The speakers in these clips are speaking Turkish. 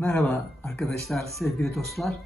Merhaba arkadaşlar, sevgili dostlar.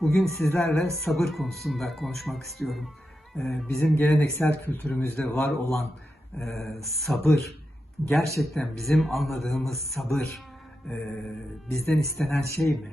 Bugün sizlerle sabır konusunda konuşmak istiyorum. Ee, Bizim geleneksel kültürümüzde var olan e, sabır, gerçekten bizim anladığımız sabır e, bizden istenen şey mi?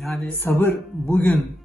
Yani sabır bugün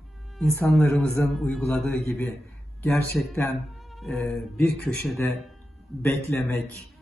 insanlarımızın uyguladığı gibi gerçekten e, bir köşede beklemek,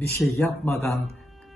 bir şey yapmadan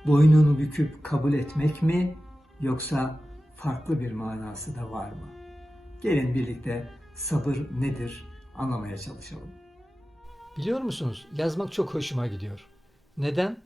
boynunu büküp kabul etmek mi yoksa farklı bir manası da var mı? Gelin birlikte sabır nedir anlamaya çalışalım. Biliyor musunuz? Yazmak çok hoşuma gidiyor. Neden?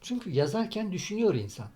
Çünkü yazarken düşünüyor insan.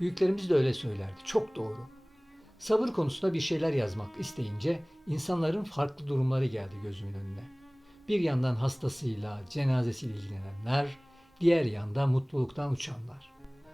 Büyüklerimiz de öyle söylerdi. Çok doğru. Sabır konusunda bir şeyler yazmak isteyince insanların farklı durumları geldi gözümün önüne. Bir yandan hastasıyla, cenazesiyle ilgilenenler, diğer yanda mutluluktan uçanlar.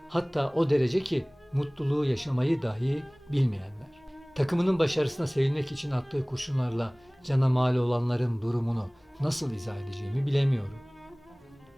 Hatta o derece ki mutluluğu yaşamayı dahi bilmeyenler. Takımının başarısına sevinmek için attığı kurşunlarla cana mal olanların durumunu nasıl izah edeceğimi bilemiyorum.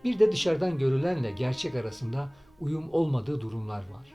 Bir de dışarıdan görülenle gerçek arasında uyum olmadığı durumlar var.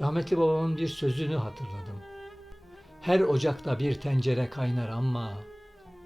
Rahmetli babamın bir sözünü hatırladım. Her ocakta bir tencere kaynar ama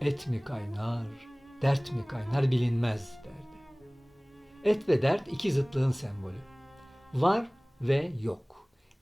et mi kaynar, dert mi kaynar bilinmez derdi. Et ve dert iki zıtlığın sembolü. Var ve yok.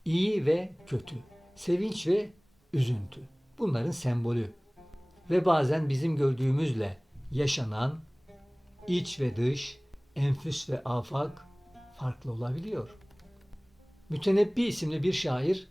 İyi ve kötü. Sevinç ve üzüntü. Bunların sembolü. Ve bazen bizim gördüğümüzle yaşanan iç ve dış, enfüs ve afak farklı olabiliyor. Mütenebbi isimli bir şair,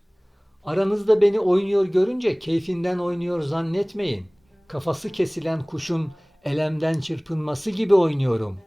aranızda beni oynuyor görünce keyfinden oynuyor zannetmeyin. Kafası kesilen kuşun elemden çırpınması gibi oynuyorum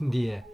diye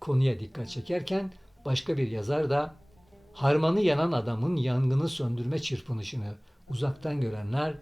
konuya dikkat çekerken başka bir yazar da harmanı yanan adamın yangını söndürme çırpınışını uzaktan görenler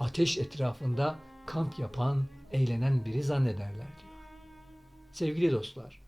ateş etrafında kamp yapan, eğlenen biri zannederler diyor. Sevgili dostlar,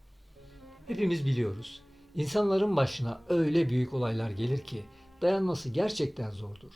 hepimiz biliyoruz. İnsanların başına öyle büyük olaylar gelir ki dayanması gerçekten zordur.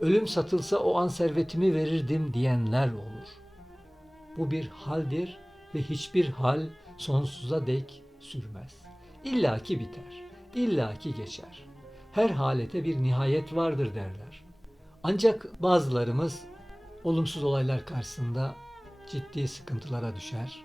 Ölüm satılsa o an servetimi verirdim diyenler olur. Bu bir haldir ve hiçbir hal sonsuza dek sürmez. İlla ki biter, illa ki geçer. Her halete bir nihayet vardır derler. Ancak bazılarımız olumsuz olaylar karşısında ciddi sıkıntılara düşer.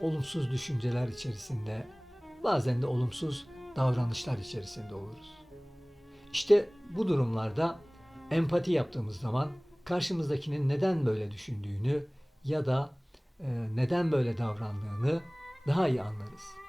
Olumsuz düşünceler içerisinde, bazen de olumsuz davranışlar içerisinde oluruz. İşte bu durumlarda empati yaptığımız zaman karşımızdakinin neden böyle düşündüğünü ya da e, neden böyle davrandığını daha iyi anlarız.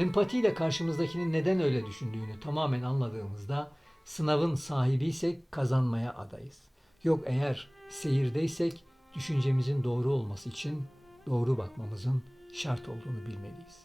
Empatiyle karşımızdakinin neden öyle düşündüğünü tamamen anladığımızda sınavın sahibiysek kazanmaya adayız. Yok eğer seyirdeysek düşüncemizin doğru olması için doğru bakmamızın şart olduğunu bilmeliyiz.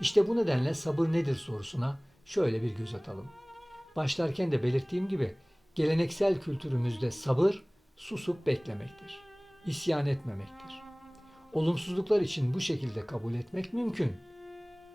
İşte bu nedenle sabır nedir sorusuna şöyle bir göz atalım. Başlarken de belirttiğim gibi geleneksel kültürümüzde sabır susup beklemektir. İsyan etmemektir. Olumsuzluklar için bu şekilde kabul etmek mümkün.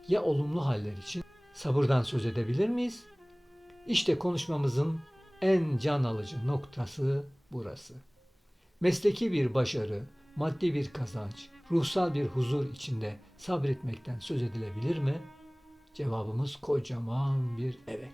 Ya olumlu haller için sabırdan söz edebilir miyiz? İşte konuşmamızın en can alıcı noktası burası. Mesleki bir başarı, maddi bir kazanç, ruhsal bir huzur içinde sabretmekten söz edilebilir mi? Cevabımız kocaman bir evet.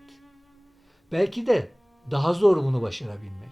Belki de daha zor bunu başarabilmek.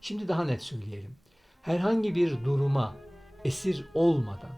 Şimdi daha net söyleyelim. Herhangi bir duruma esir olmadan,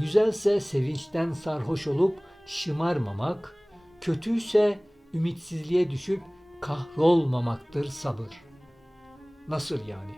güzelse sevinçten sarhoş olup şımarmamak, kötüyse ümitsizliğe düşüp kahrolmamaktır sabır. Nasıl yani?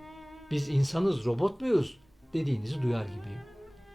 Biz insanız, robot muyuz? dediğinizi duyar gibiyim.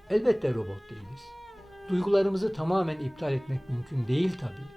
Elbette robot değiliz. Duygularımızı tamamen iptal etmek mümkün değil tabii.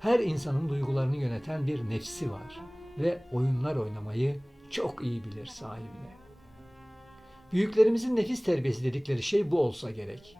Her insanın duygularını yöneten bir nefsi var ve oyunlar oynamayı çok iyi bilir sahibine. Büyüklerimizin nefis terbiyesi dedikleri şey bu olsa gerek.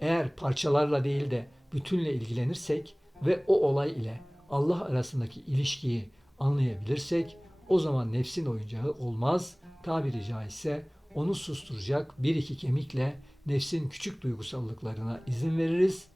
Eğer parçalarla değil de bütünle ilgilenirsek ve o olay ile Allah arasındaki ilişkiyi anlayabilirsek o zaman nefsin oyuncağı olmaz. Tabiri caizse onu susturacak bir iki kemikle nefsin küçük duygusallıklarına izin veririz.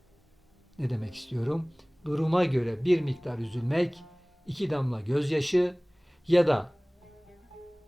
Ne demek istiyorum? Duruma göre bir miktar üzülmek, iki damla gözyaşı ya da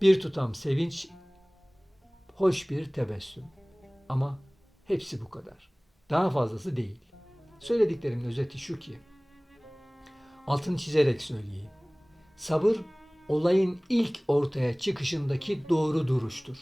bir tutam sevinç, hoş bir tebessüm. Ama hepsi bu kadar. Daha fazlası değil. Söylediklerimin özeti şu ki, altını çizerek söyleyeyim. Sabır olayın ilk ortaya çıkışındaki doğru duruştur.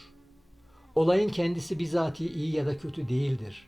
Olayın kendisi bizatihi iyi ya da kötü değildir.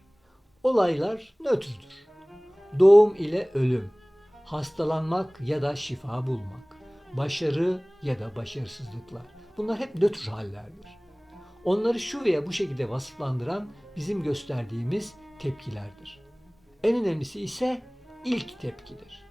Olaylar nötrdür. Doğum ile ölüm, hastalanmak ya da şifa bulmak, başarı ya da başarısızlıklar. Bunlar hep nötr hallerdir. Onları şu veya bu şekilde vasıflandıran bizim gösterdiğimiz tepkilerdir. En önemlisi ise ilk tepkidir.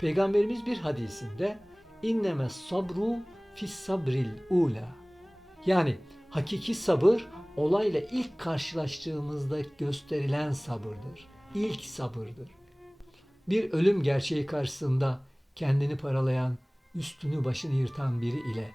Peygamberimiz bir hadisinde inneme sabru fis sabril ula yani hakiki sabır olayla ilk karşılaştığımızda gösterilen sabırdır. İlk sabırdır. Bir ölüm gerçeği karşısında kendini paralayan, üstünü başını yırtan biri ile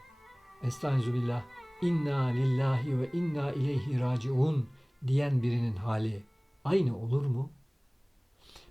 Estağfirullah inna lillahi ve inna ileyhi raciun diyen birinin hali aynı olur mu?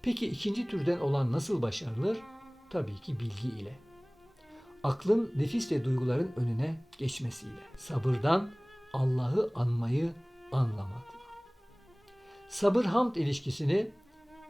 Peki ikinci türden olan nasıl başarılır? Tabii ki bilgi ile. Aklın nefis ve duyguların önüne geçmesiyle. Sabırdan Allah'ı anmayı anlamakla. Sabır hamd ilişkisini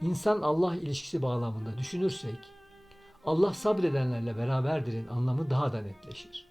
insan Allah ilişkisi bağlamında düşünürsek Allah sabredenlerle beraberdirin anlamı daha da netleşir.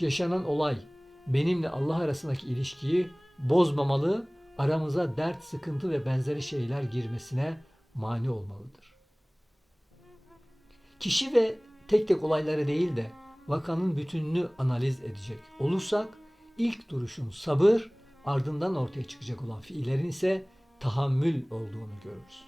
Yaşanan olay benimle Allah arasındaki ilişkiyi bozmamalı, aramıza dert, sıkıntı ve benzeri şeyler girmesine mani olmalıdır. Kişi ve tek tek olayları değil de vakanın bütününü analiz edecek olursak ilk duruşun sabır, ardından ortaya çıkacak olan fiillerin ise tahammül olduğunu görürüz.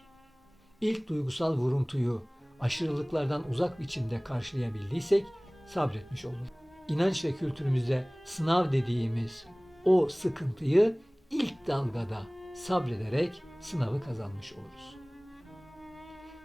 İlk duygusal vuruntuyu aşırılıklardan uzak biçimde karşılayabildiysek sabretmiş oluruz. İnanç ve kültürümüzde sınav dediğimiz o sıkıntıyı ilk dalgada sabrederek sınavı kazanmış oluruz.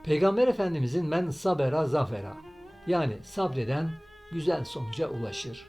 Peygamber Efendimizin men sabera zafera yani sabreden güzel sonuca ulaşır.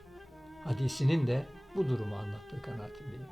Hadisinin de bu durumu anlattığı kanaatindeyim.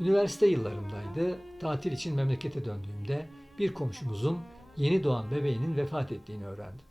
Üniversite yıllarımdaydı. Tatil için memlekete döndüğümde bir komşumuzun yeni doğan bebeğinin vefat ettiğini öğrendim.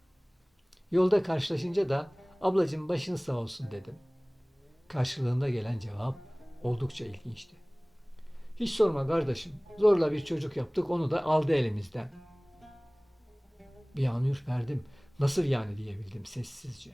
Yolda karşılaşınca da ablacığım başın sağ olsun dedim. Karşılığında gelen cevap oldukça ilginçti. Hiç sorma kardeşim. Zorla bir çocuk yaptık onu da aldı elimizden. Bir an ürperdim. Nasıl yani diyebildim sessizce.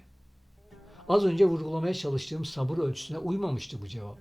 Az önce vurgulamaya çalıştığım sabır ölçüsüne uymamıştı bu cevap.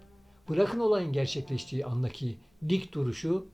Bırakın olayın gerçekleştiği andaki dik duruşu,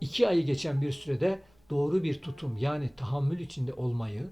iki ayı geçen bir sürede doğru bir tutum yani tahammül içinde olmayı,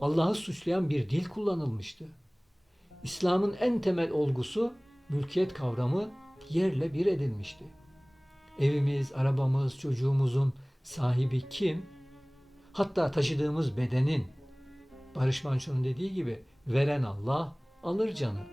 Allah'ı suçlayan bir dil kullanılmıştı. İslam'ın en temel olgusu mülkiyet kavramı yerle bir edilmişti. Evimiz, arabamız, çocuğumuzun sahibi kim? Hatta taşıdığımız bedenin Barış Manço'nun dediği gibi veren Allah alır canı.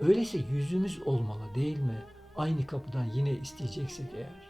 Öyleyse yüzümüz olmalı değil mi? Aynı kapıdan yine isteyeceksek eğer.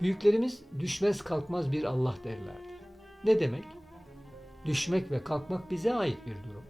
Büyüklerimiz düşmez kalkmaz bir Allah derlerdi. Ne demek? Düşmek ve kalkmak bize ait bir durum.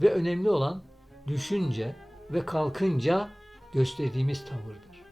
Ve önemli olan düşünce ve kalkınca gösterdiğimiz tavırdır.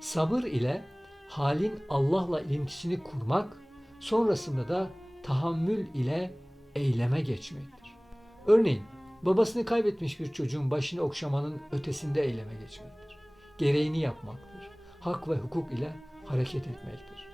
Sabır ile halin Allah'la ilintisini kurmak, sonrasında da tahammül ile eyleme geçmektir. Örneğin babasını kaybetmiş bir çocuğun başını okşamanın ötesinde eyleme geçmektir. Gereğini yapmaktır. Hak ve hukuk ile hareket etmektir.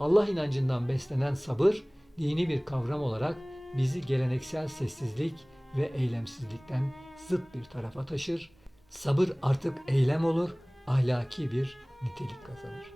Allah inancından beslenen sabır dini bir kavram olarak bizi geleneksel sessizlik ve eylemsizlikten zıt bir tarafa taşır. Sabır artık eylem olur, ahlaki bir nitelik kazanır.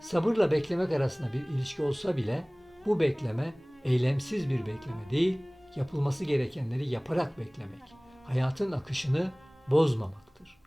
Sabırla beklemek arasında bir ilişki olsa bile bu bekleme eylemsiz bir bekleme değil, yapılması gerekenleri yaparak beklemek, hayatın akışını bozmamaktır.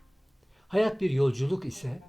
Hayat bir yolculuk ise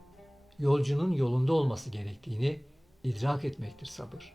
yolcunun yolunda olması gerektiğini idrak etmektir sabır.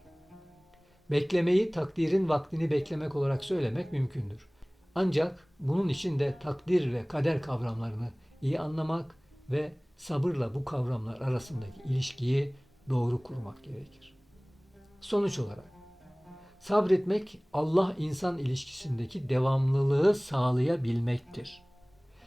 Beklemeyi takdirin vaktini beklemek olarak söylemek mümkündür. Ancak bunun için de takdir ve kader kavramlarını iyi anlamak ve sabırla bu kavramlar arasındaki ilişkiyi doğru kurmak gerekir. Sonuç olarak sabretmek Allah insan ilişkisindeki devamlılığı sağlayabilmektir.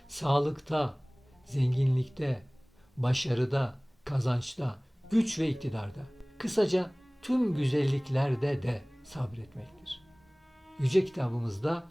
Sağlıkta, zenginlikte, başarıda, kazançta, güç ve iktidarda, kısaca tüm güzelliklerde de sabretmektir. Yüce kitabımızda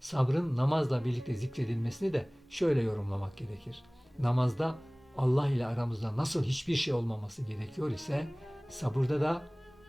sabrın namazla birlikte zikredilmesini de şöyle yorumlamak gerekir. Namazda Allah ile aramızda nasıl hiçbir şey olmaması gerekiyor ise sabırda da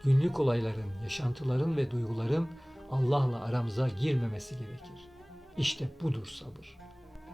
günlük olayların, yaşantıların ve duyguların Allah'la aramıza girmemesi gerekir. İşte budur sabır.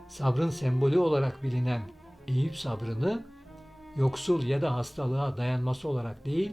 Sabrın sembolü olarak bilinen Eyüp sabrını yoksul ya da hastalığa dayanması olarak değil,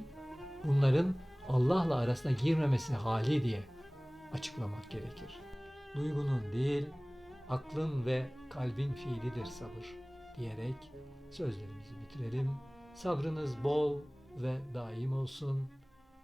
bunların Allah'la arasına girmemesi hali diye açıklamak gerekir. Duygunun değil, aklın ve kalbin fiilidir sabır diyerek sözlerimizi bitirelim. Sabrınız bol ve daim olsun.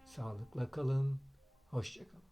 Sağlıkla kalın. Hoşçakalın.